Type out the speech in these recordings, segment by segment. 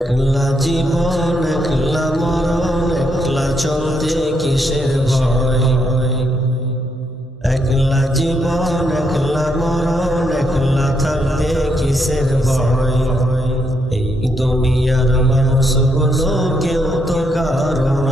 একলা জীবন, একলা মরণ, একলা চলতে কিসের ভয়? একলা জীবন, একলা মরণ, একলা থাকতে কিসের ভয়? এই দুনিয়ার মানুষগুলো কেউ তো কারণ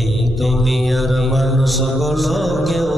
এই দুনিয়ার মানুষগুলো কেউ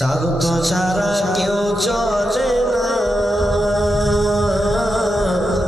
স্বার্থ ছাড়া কেউ চলে না।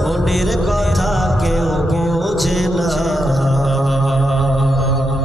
মনের কথা কেউ বোঝে না।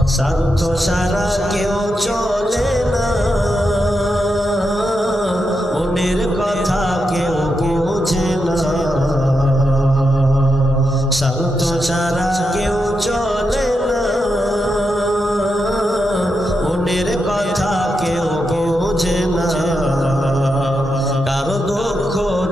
স্বার্থ ছাড়া কেউ চলে না।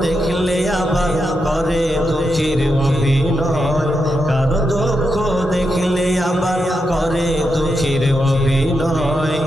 দেখলে আবার করে দুঃখের অভিনয়। কারও দুঃখ দেখলে আবার করে দুঃখের অভিনয়।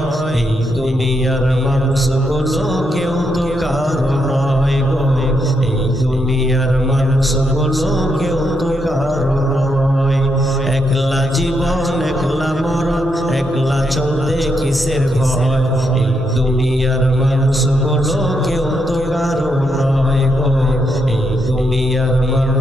এই দুনিয়ার মানুষগুলো কেউ তো কারও নয় গো এই দুনিয়ার মানুষগুলো কেউ তো কারও নয়। একলা জীবন, একলা মরণ, একলা চলতে কিসের ভয়? এই দুনিয়ার মানুষগুলো কেউ তো কারও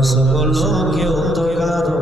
মানুষগুলো কেউ তো কারও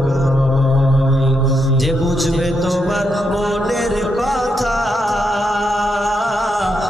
যে বুঝবে তোমার মনের কথা,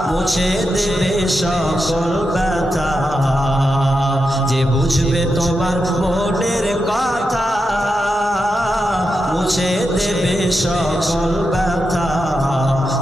মুছে দেবে সকল ব্যথা। যে বুঝবে তোমার মনের কথা, মুছে দেবে সকল ব্যথা।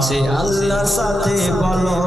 সে আল্লাহর সাথে বলো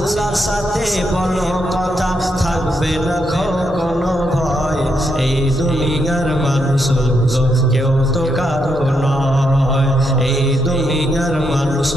আল্লাহর সাথে বলো কথা থাকবে না কোনো ভয়। এই দুনিয়ার মানুষ কেউ তো কারও নয়। এই দুনিয়ার মানুষ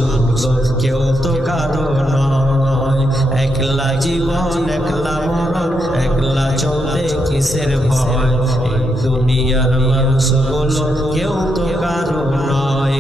কেউ তো কারও নয়। একলা জীবন, একলা মরণ, একলা চলে কিসের ভয়? এই দুনিয়ার মানুষগুলো কেউ তো কারও নয়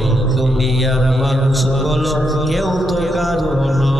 এই দুনিয়ার মানুষগুলো কেউ তো কারও নয়।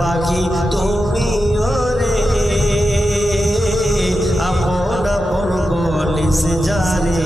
পাখি তুমি ওরে। আপন আপন বলিস যারে।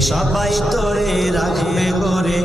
সবাই তোরে রাখবে গোরে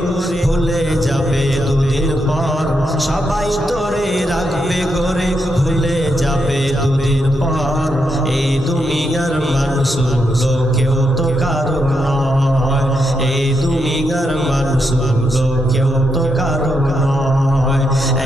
ভুলে যাবে দুদিন পর। সবাই তোরে রাখবে গোরে ভুলে যাবে দুদিন পর। এই দুনিয়ার মানুষগুলো কেউ তো কারও নয়। এই দুনিয়ার মানুষগুলো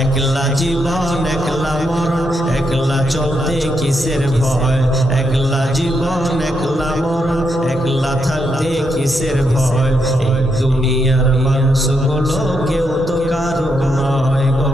একলা জীবন, একলা মরণ, একলা চলতে কিসের ভয়? একলা জীবন, একলা মরণ, একলা থাকতে কিসের ভয়? এই দুনিয়ার মানুষগুলো কেউ তো কারও নয় গো।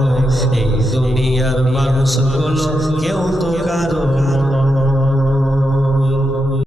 এই দুনিয়ার মানুষগুলো কেউ তো কারও নয়।